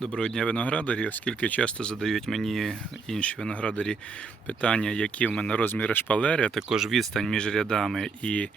Доброго дня, виноградарі. Оскільки часто задають мені інші виноградарі питання, які в мене розміри шпалери, а також відстань між рядами і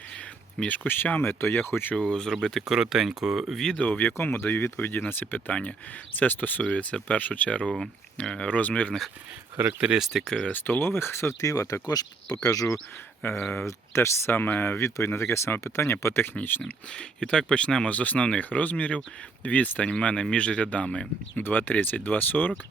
між кущами, то я хочу зробити коротеньке відео, в якому даю відповіді на ці питання. Це стосується в першу чергу е, розмірних характеристик е, столових сортів, а також покажу е, теж саме відповідь на таке саме питання по технічним. І так почнемо з основних розмірів. Відстань в мене між рядами 2,30-2,40.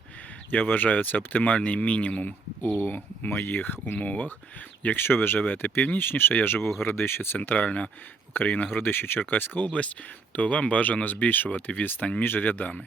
Я вважаю, це оптимальний мінімум у моїх умовах. Якщо ви живете північніше, я живу в Городищі Центральна Україна, Городище Черкаська область, то вам бажано збільшувати відстань між рядами.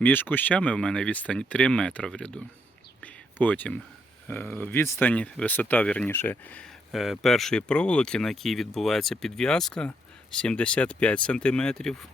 Між кущами в мене відстань 3 метри в ряду. Потім е, відстань, висота, вірніше, е, першої проволоки, на якій відбувається підв'язка, 75 см,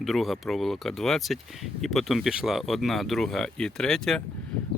друга проволока 20 і потім пішла одна, друга і третя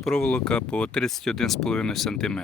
проволока по 31,5 см.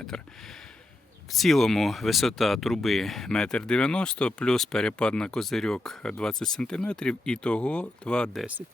В цілому висота труби 1,90 м, плюс перепад на козирьок 20 см, і того 2,10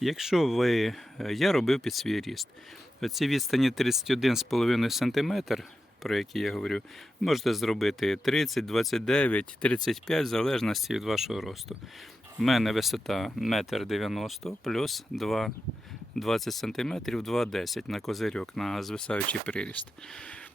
Якщо ви, я робив під свій ріст. Оці відстані 31,5 см, про які я говорю, можете зробити 30, 29, 35, в залежності від вашого росту. У мене висота 1,90 м плюс 2, 20 см, 2,10 на козирьок, на звисаючий приріст.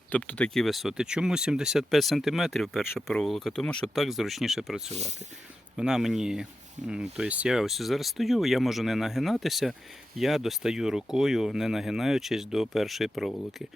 Тобто такі висоти. Чому 75 см перша проволока? Тому що так зручніше працювати. Вона мені, тобто я ось зараз стою, я можу не нагинатися, я достаю рукою, не нагинаючись до першої проволоки.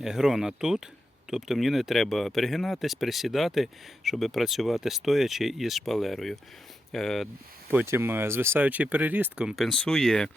Грона тут, тобто мені не треба перегинатись, присідати, щоб працювати стоячи із шпалерою. Е, Потім е, звисаючий переріст компенсує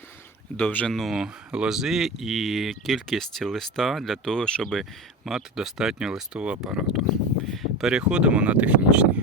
довжину лози і кількість листа для того, щоб мати достатньо листового апарату. Переходимо на технічний.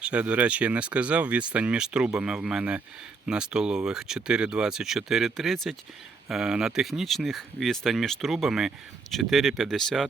Ще, до речі, я не сказав, відстань між трубами в мене на столових 4,20-4,30. Е, На технічних відстань між трубами 4,50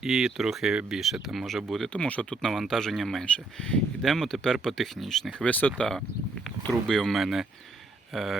і трохи більше там може бути, тому що тут навантаження менше. Йдемо тепер по технічних. Висота труби в мене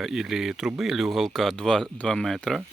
ілі труби, ілі уголка 2, 2 метра.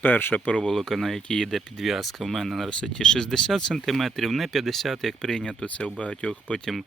Перша проволока, на якій йде підв'язка, в мене на висоті 60 см, не 50 як прийнято, це у багатьох. Потім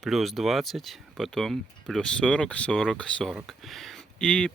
плюс 20, потім плюс 40, 40, 40. І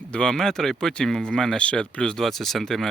2 метри, і потім в мене ще плюс 20 см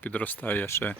підростає ще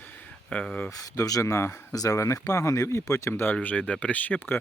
е, довжина зелених пагонів, і потім далі вже йде прищепка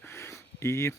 і,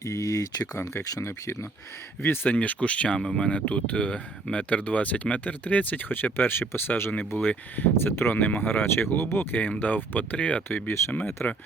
і чеканка, якщо необхідно. Відстань між кущами в мене тут е, метр 20, метр 30, хоча перші посаджені були цитронний магарач і голубок, я їм дав по три, а то й більше метра.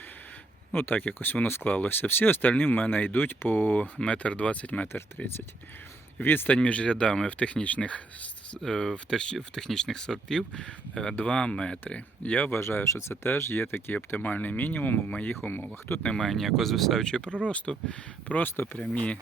Ну так якось воно склалося. Всі остальні в мене йдуть по метр 20, метр 30. Відстань між рядами в технічних, е, в технічних сортів е, 2 метри. Я вважаю, що це теж є такий оптимальний мінімум в моїх умовах. Тут немає ніякого звисаючого проросту, просто прямі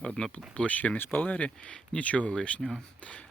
одноплощини шпалері, нічого лишнього.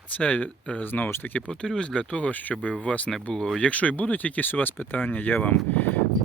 Це е, знову ж таки повторюсь для того, щоб у вас не було. Якщо і будуть якісь у вас питання, я вам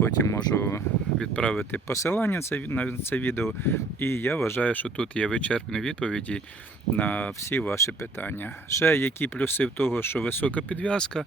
потім можу відправити посилання на це відео. І я вважаю, що тут є вичерпні відповіді на всі ваші питання. Ще які плюси в того, що висока підв'язка,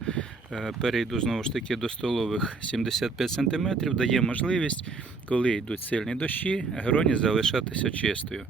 е, перейду знову ж таки до столових 75 см, дає можливість, коли йдуть сильні дощі, гроні залишатися чистою.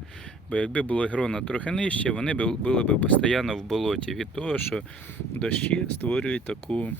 Бо якби було грона трохи нижче, вони були б постійно в болоті від того, що дощі створюють таку,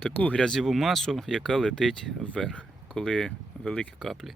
таку грязєву масу, яка летить вверх, коли великі каплі.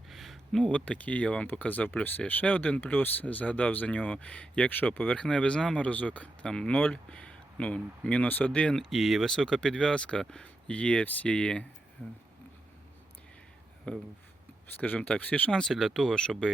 Ну, от такі я вам показав плюси. Ще один плюс, згадав за нього. Якщо поверхневий заморозок, там 0, ну, мінус 1 і висока підв'язка, є всі, е, е, скажімо так, всі шанси для того, щоб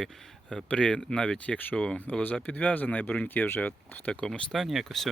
при, навіть якщо лоза підв'язана і бруньки вже в такому стані, як ось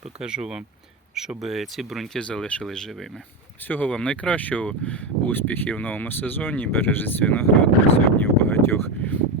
покажу вам, щоб ці бруньки залишились живими. Всього вам найкращого, успіхів в новому сезоні. Бережіть свій виноград. Сьогодні в багатьох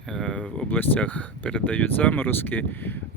е, областях передають заморозки.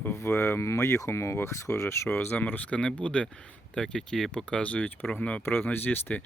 В моїх умовах схоже, що заморозка не буде, так як і показують прогнозісти.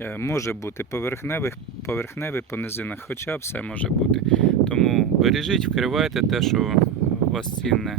Е, Може бути поверхневих, поверхневий по низинах, хоча все може бути. Тому бережіть, вкривайте те, що у вас цінне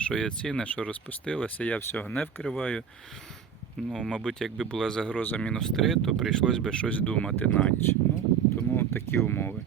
що є ціна, що розпустилося. Я всього не вкриваю. Ну, мабуть, якби була загроза мінус 3, то прийшлось би щось думати на ніч. Ну, тому такі умови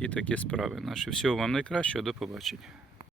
і такі справи наші. Всього вам найкращого, до побачення.